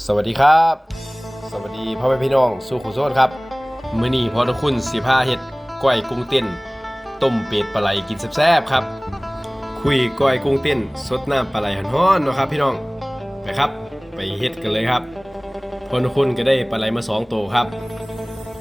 สวัสดีครับ สวัสดีพ่อแม่พี่น้องสู่ขุโซนครับ มื้อนี้พอทุกคุณสิพาเฮ็ดก้อยกุ้งเต้นต้มเป็ดปลาไหลกินแซ่บๆครับ คุยก้อยกุ้งเต้นสดน้ำปลาไหลฮ้อนๆเนาะครับ พี่น้องไปครับ ไปเฮ็ดกันเลยครับพอทุกคุณก็ได้ปลาไหลมาสองตัวครับ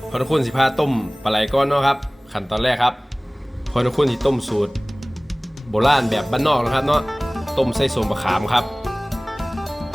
พอทุกคุณสิพาต้มปลาไหลก้อนเนาะครับขั้นตอนแรกครับพอทุกคุณสิต้มสูตร โบราณแบบบ้านนอกนะครับเนาะต้มใส่สมมะขามครับ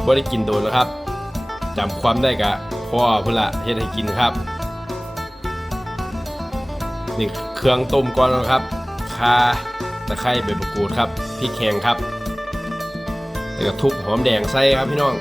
บ่ได้กินโดนแล้วครับ จำความได้กะพ่อพุ่นละเฮ็ดให้กินครับ นี่เครื่องต้มก่อนนะครับข่าตะไคร้ใบมะกรูดครับพริกแห้งครับแล้วก็ทุบหอมแดงใส่ครับพี่น้อง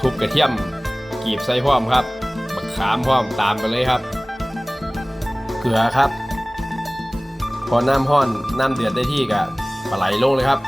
ทุบกระเทียมกีบใส่พร้อมครับบักขามพร้อมตามไปเลยครับ เกลือครับ พอน้ำห้อนน้ำเดือดได้ที่กะปลาไหลลงเลยครับ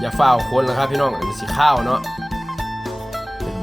อย่าเฝ้าคนนะครับพี่น้องอันนี้สีข้าวเนาะ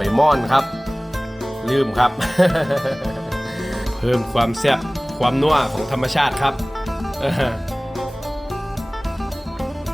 ใบม่อนครับ ลืมครับ เพิ่มความแซ่บความนัวของธรรมชาติครับ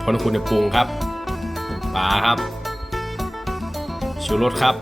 พอคุณจะปรุงครับปลาครับ ชูรสครับ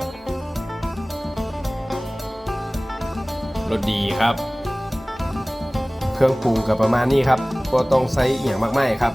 รสดีครับ เครื่องปรุงกับประมาณนี้ครับก็ต้องใส่อหย่างมากมายครับ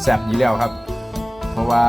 แซ่บอยู่แล้วครับ เพราะว่า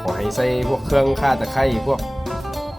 ขอให้ใส่พวกเครื่องข่าตะไคร้พวก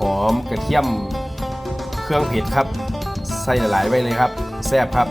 หอมกระเทียมเครื่องเผ็ดครับ ใส่หลายๆไว้เลยครับแซ่บครับ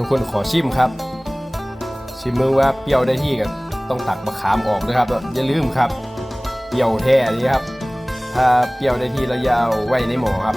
ทุกคนขอชิมครับ ชิมมือว่าเปรี้ยวได้ที่กันต้องตักมะขามออกนะครับแล้วอย่าลืมครับเปรี้ยวแท้นี่ครับ ถ้าเปรี้ยวได้ที่แล้วอยาวไว้ในหม้อครับ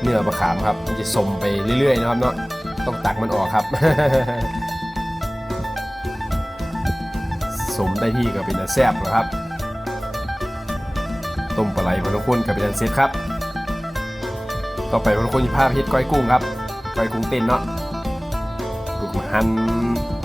เนื้อมะขามครับมันจะสมไปเรื่อยๆนะครับเนาะต้องตักมันออกครับสมได้ที่ก็เป็นอันแซ่บนะครับ ต้มปลาไหลพนคุณกับเป็นเสร็จครับ ต่อไปพนคุณจะพาเฮ็ดก้อยกุ้งครับก้อยกุ้งเต้นเนาะลูกมาหั่น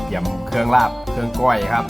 เตรียมเครื่องลาบเครื่องก้อยครับ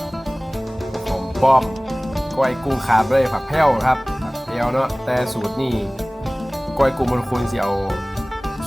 หอมป้อมก้อยกุ้งขาดด้วยผักแพ้วครับผักแพ้วเนาะแต่สูตรนี่ก้อยกุ้งบนคุณสิเอา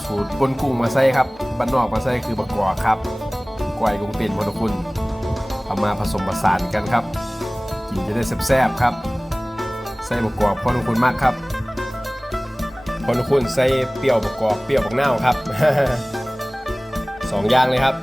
สูตรบนกุ้งมาใส่ครับบ้านนอกมาใส่คือบักกอครับก้อยกุ้งเป็นบนคุณเอามาผสมผสานกันครับกินจะได้แซ่บๆครับ ใส่บักกอกพอนคุณมากครับพอนคุณใส่เปรี้ยวบกกอกเปรี้ยวบักนาครับสองอย่างเลยครับ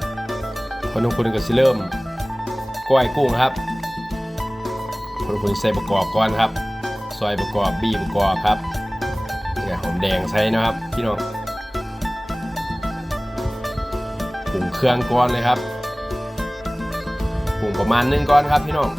พอนคุณก็สิเริ่มก้อยกุ้งครับพอนคุณใส่บกกอกก่อนครับซอยบกกอกบี้บักกอกครับเนี่ยหอมแดงใส่นะครับพี่น้องปรุงเครื่องก้อนเลยครับปรุงประมาณหนึงก้อนครับพี่น้อง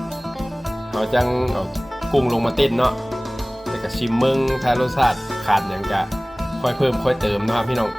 เราจังเอา กุ้งลงมาเต้นเนาะแต่ก็ชิมเมืองทายรสชาติขาดอย่างจะค่อยเพิ่มค่อยเติมนะครับพี่น้อง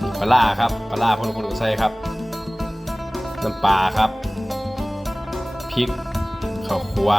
นี่ปลาร้าครับปลาร้าพ่นคนก็ใส่ครับ น้ำปลาครับพริกข้าวคั่ว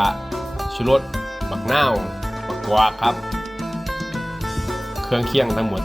ชูรสบักนาวบักกวาครับ เครื่องเคียงทั้งหมด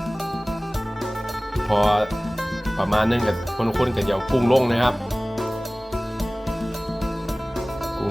พอประมาณนึงกับคนคนๆกับเดี๋ยวกุ้งลงนะครับ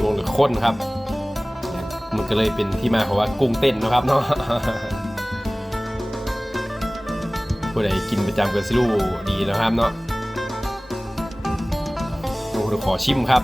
ลงหรือข้นครับ มันก็เลยเป็นที่มาของว่ากุ้งเต้นนะครับเนาะผู้ใดกินประจำกันสิรู้ดีนะครับเนาะดูขอชิมครับ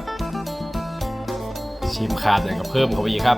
ชิมขาดอย่างกับเพิ่มเข้าไปอีกครับ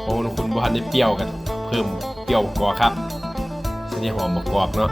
เพราะว่าคุณบุหันได้เปรี้ยวกัน เพิ่มเปรี้ยวกว่าครับเส้นนี้หอมมะกอกเนาะ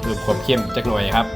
เพิ่มความเข้มจักหน่อยครับ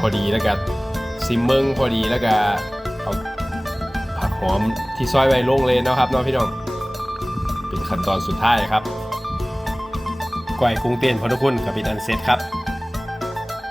พอดีแล้วก็ซิมเมิงพอดีแล้วก็เอาผักหอมที่ซอยไว้ลงเลยนะครับเนาะพี่น้องเป็นขั้นตอนสุดท้ายครับก้อยกุ้งเต้นพอทุกคนกับเป็นอันเซ็ตครับ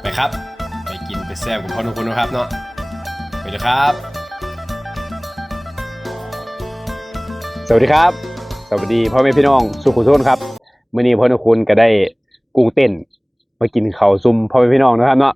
ไปครับ ไปกินไปแซ่บกับพ่อทุกคนนะครับเนาะไปเลยครับ สวัสดีครับ สวัสดีพ่อแม่พี่น้องสุขุมทุนครับมื้อนี้พ่อนุคุณก็ได้กุ้งเต้นมากินข้าวซุ่มพ่อแม่พี่น้องนะครับเนาะ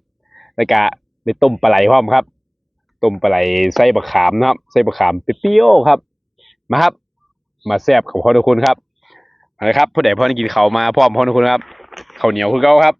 แล้วก็ได้ต้มปลาไหลพร้อมครับต้มปลาไหลใส่บะขามนะครับใส่บะขามเปรี้ยวครับ มาครับ มาแซ่บกับพ่อนุกคุณครับมาเลยครับผู้ใดพ่อได้กินข้าวมาพร้อมพ่อนุกคุณครับข้าวเหนียวคือเก่าครับ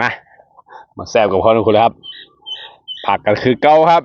มา มาแซ่บกับพ่อนุกคุณเลยครับ ผักก็คือเก่าครับ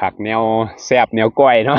ผักแนวแซ่บแนวก้อยเนาะ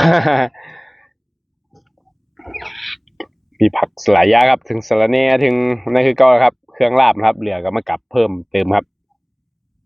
มีผักหลายย่าครับ ถึงสะระแหน่ถึงนั่นคือเก็ครับ เครื่องลาบครับ เหลือก็มากลับเพิ่มเติมครับ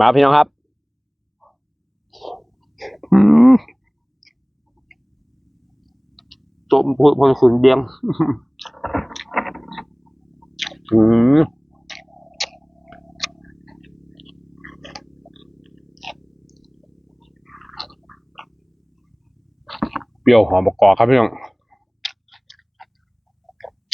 มาพี่น้องครับอืมต้มพูดพนขุนเดียงอืมเปรี้ยวหอมประกอบครับพี่น้อง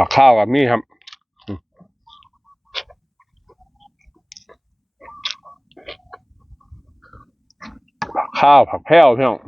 ผักข้าวกับมี่ครับผักข้าวผักแพ้วพี่น้อง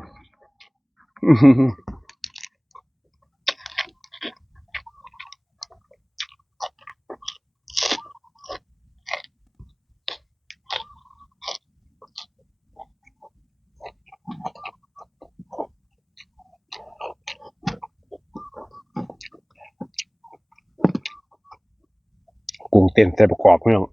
กุ้งเต้นใส่ประกอบพี่อง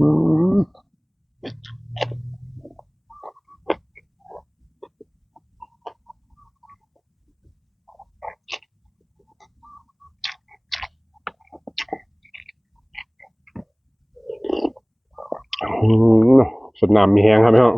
อืมอืมสดน้ำมีแห้งครับพี่น้อง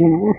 อืม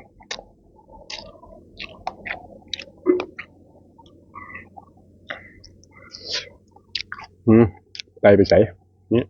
อืมไปไปใส่นี่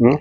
อืม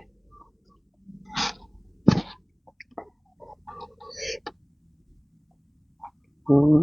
อืม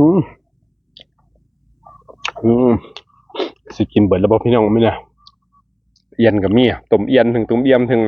อืมอืมสิกินเบิดแล้วบ่พี่น้องไหมเนี่ยเอียนกับมีอะต้มเอียนถึงต้มเอียมถึง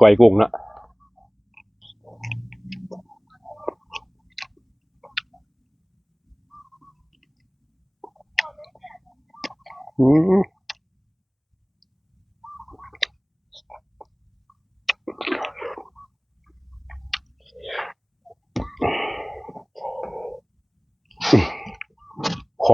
ก้อยกุ้งนะอืม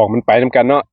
ของมันไปน้ำกันเนาะ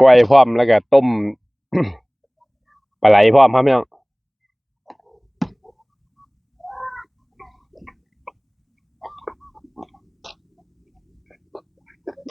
ก้อยพร้อมแล้วก็ต้มปลาไหลพร้อมครับพี่น้อง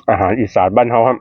อาหารอีสานบ้านเฮาครับ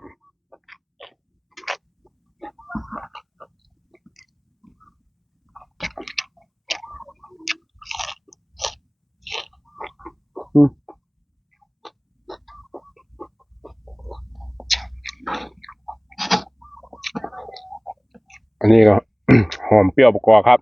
นนี้ก็หอมเปรี้ยวประกอบครับ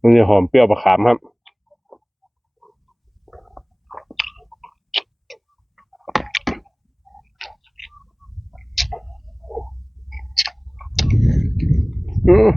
อันนี้หอมเปรี้ยวประขามครับอืม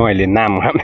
น้อยเล่นน้ำครับ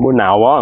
มูหนาววะ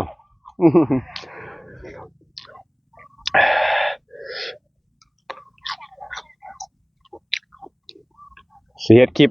เสียดคลิป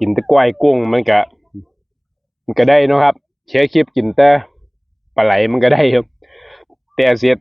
กินแต่กล้วยกุ้งมันก็มันก็ได้นะครับเชียคลิปกินแต่ปลาไหลมันก็ได้ครับ แต่เสียด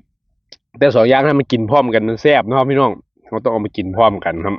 แต่สองอย่างถ้ามันกินพร้อมกันมันแซ่บนะครับพี่น้องเราต้องเอามากินพร้อมกันครับ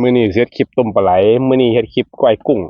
มื้อนี้เฮ็ดคลิปต้มปลาไหลมื้อนี้เฮ็ดคลิปกล้วยกุ้ง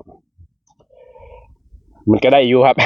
มันก็ได้อยู่ครับ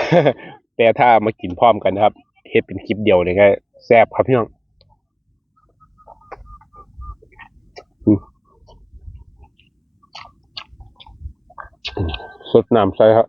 แต่ถ้ามากินพร้อมกันนะครับเฮ็ดเป็นคลิปเดียวเนี่ยก็แซ่บครับพี่น้องสดน้ำใส่ครับ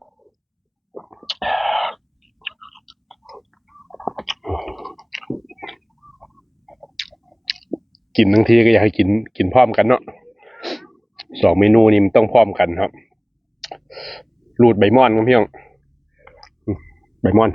กินทั้งทีก็อยากให้กินกินพร้อมกันเนาะ สองเมนูนี้มันต้องพร้อมกันครับรูดใบม่อนครับพี่น้องใบม่อน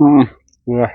อืมเนื้อ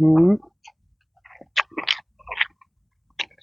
อืม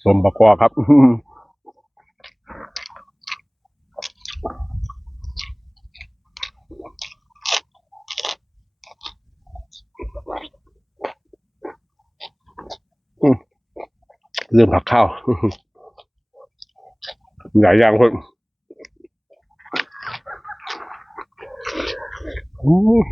สมประกอบครับอืมเรื่องผักข้าวหลายอย่างคนอืม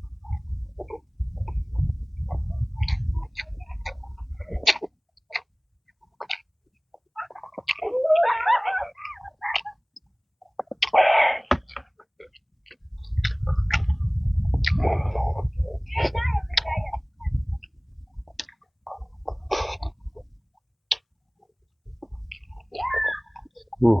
อืม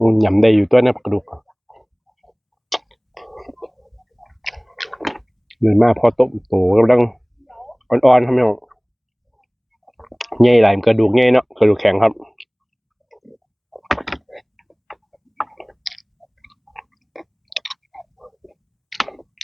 อืมยำได้อยู่ตัวนะกระดูกเงินมากพอต้มโตกำลังอ่อนๆครับพี่น้องใหญ่หลายกระดูกใหญ่เนาะกระดูกแข็งครับ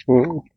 อืม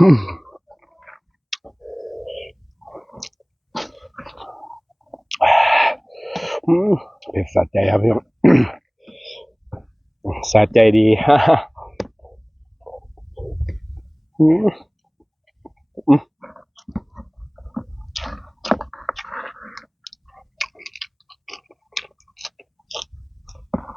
เป็นสะใจครับพี่น้องสะใจดีฮ่า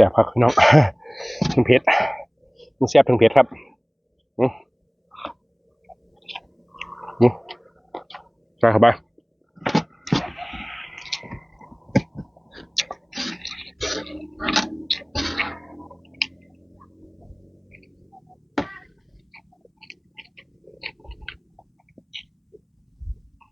สียบครับพี่น้องทั้งเผ็ดทั้งเสียบทั้งเผ็ดครับอืมอืมไปครับไป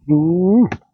อืม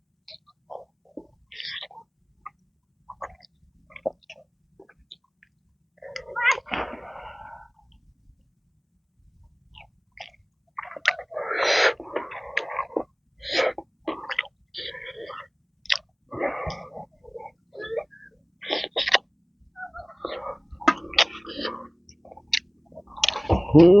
อืม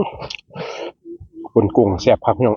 คนกุ้งแซ่บครับพี่น้อง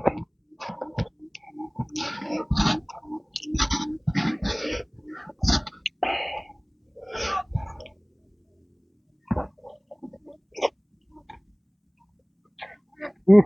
อืม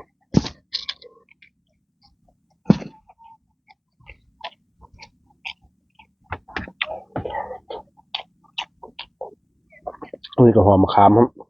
นี่ก็หอมมะขามครับ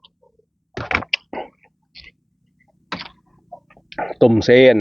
ต้มเส้น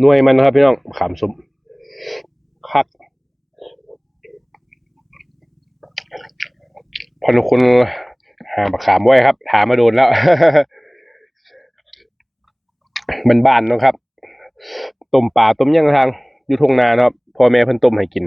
หน่วยมันนะครับพี่น้องขามสมคักพอนุคุณหาบักขามไว้ครับ ถามมาโดนแล้วมันบ้านนะครับต้มปลาต้มยังทางอยู่ทงนานะครับพ่อแม่เพิ่นต้มให้กิน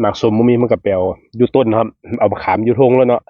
หมากสมมุมีมันกับเปลวอยู่ต้นครับ เอาบักขามอยู่ทงแล้วเนาะ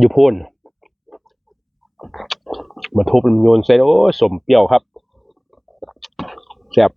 อยู่พ่น มาทุบมันโยนใส่โอ้สมเปรี้ยวครับแซ่บ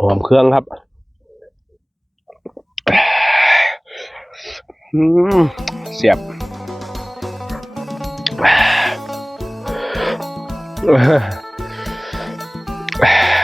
หอมเครื่องครับเสียบ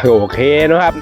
โอเคนะครับ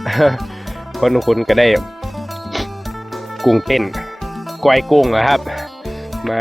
คนทุกคนก็ได้กุ้งเต้นก้อยกุ้งนะครับ มา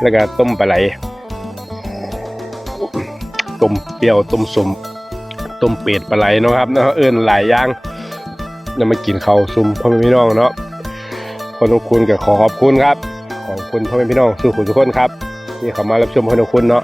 แล้วก็ต้มปลาไหลต้มเปรี้ยวต้มสมต้มเป็ดปลาไหลนะครับเนาะเอิ้นหลายอย่างนำมากินข้าวซุมพ่อแม่พี่น้องเนาะคนทุกคนก็ขอขอบคุณครับ ขอบคุณพ่อแม่พี่น้องสู่ทุกคนครับที่เข้ามารับชมคนทุกคนเนาะ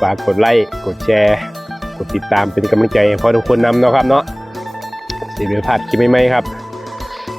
ฝากกดไลค์กดแชร์ ดติดตามเป็นกำลังใจให้พ่อทุกคนนำเนาะครับเนาะสิเดือพลาดคลิปใหม่ๆครับ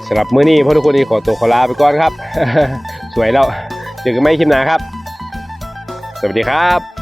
สำหรับมื้อนี้พ่อทุกคนนี่ขอตัวขอลาไปก่อนครับ สวยแล้วเจอกันใหม่คลิปหน้าครับ สวัสดีครับ